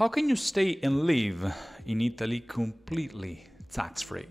How can you stay and live in Italy completely tax free?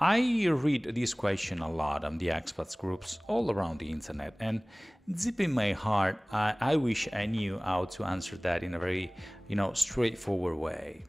I read this question a lot on the expats groups all around the internet, and deep in my heart, I, I wish I knew how to answer that in a very, you know, straightforward way.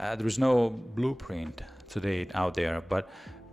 Uh, there is no blueprint today out there, but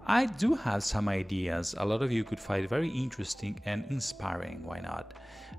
I do have some ideas a lot of you could find very interesting and inspiring. Why not?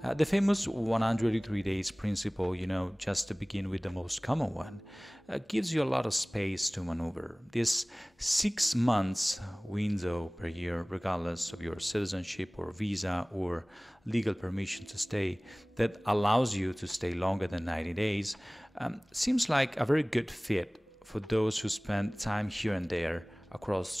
Uh, the famous 183 days principle, you know, just to begin with the most common one, uh, gives you a lot of space to maneuver. This six months window per year, regardless of your citizenship or visa or legal permission to stay, that allows you to stay longer than 90 days, um, seems like a very good fit for those who spend time here and there across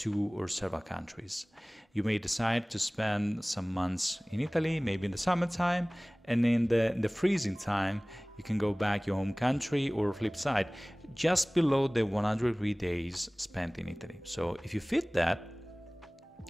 two or several countries. You may decide to spend some months in Italy, maybe in the summertime, and in the, the freezing time, you can go back your home country or flip side, just below the 103 days spent in Italy. So if you fit that,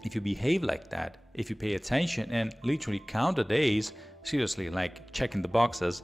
if you behave like that, if you pay attention and literally count the days, seriously, like checking the boxes,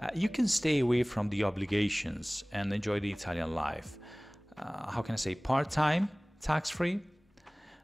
uh, you can stay away from the obligations and enjoy the Italian life. Uh, how can I say, part time, tax free?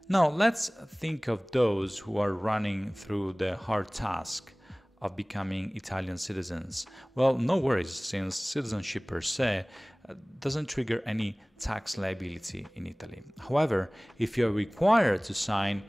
Now, let's think of those who are running through the hard task of becoming Italian citizens. Well, no worries, since citizenship per se uh, doesn't trigger any tax liability in Italy. However, if you're required to sign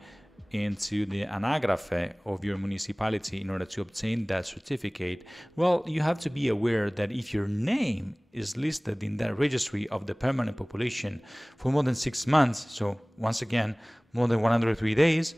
into the anagrafe of your municipality in order to obtain that certificate, well, you have to be aware that if your name is listed in that registry of the permanent population for more than six months, so once again, more than 103 days,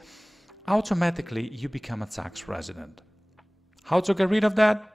automatically you become a tax resident. How to get rid of that?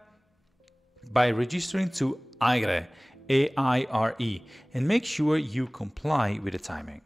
By registering to AIRE, A-I-R-E, and make sure you comply with the timing.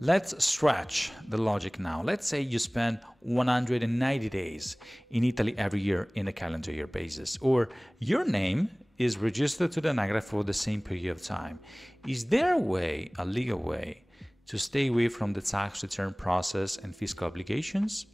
Let's stretch the logic now. Let's say you spend 190 days in Italy every year in a calendar year basis, or your name is registered to the anagrafe for the same period of time. Is there a way, a legal way, to stay away from the tax return process and fiscal obligations?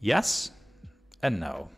Yes and no.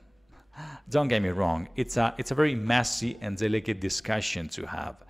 Don't get me wrong, it's a, it's a very messy and delicate discussion to have.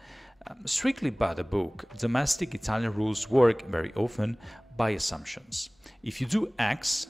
Um, strictly by the book, domestic Italian rules work very often by assumptions. If you do X,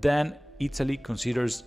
then Italy considers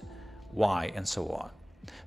Y and so on.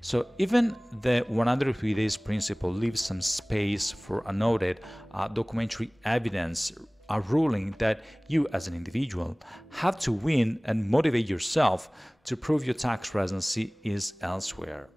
So even the 103 days principle leaves some space for a noted uh, documentary evidence a ruling that you as an individual have to win and motivate yourself to prove your tax residency is elsewhere.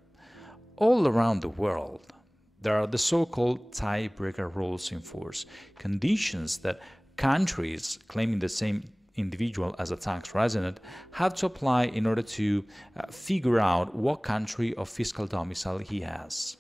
All around the world, there are the so-called tiebreaker rules in force, conditions that countries claiming the same individual as a tax resident have to apply in order to uh, figure out what country of fiscal domicile he has.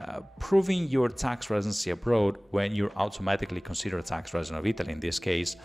Uh, proving your tax residency abroad when you're automatically considered a tax resident of Italy in this case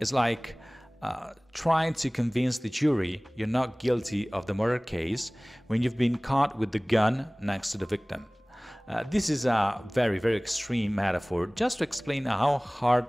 is like uh, trying to convince the jury you're not guilty of the murder case when you've been caught with the gun next to the victim. Uh, this is a very, very extreme metaphor just to explain how hard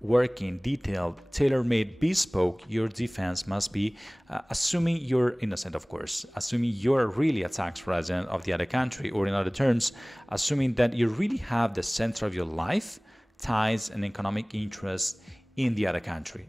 working, detailed, tailor-made, bespoke your defense must be, uh, assuming you're innocent, of course, assuming you're really a tax resident of the other country, or in other terms, assuming that you really have the center of your life, ties, and economic interests in the other country.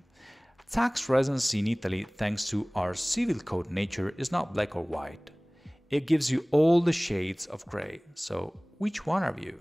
Tax residency in Italy, thanks to our civil code nature, is not black or white. It gives you all the shades of gray. So, which one are you?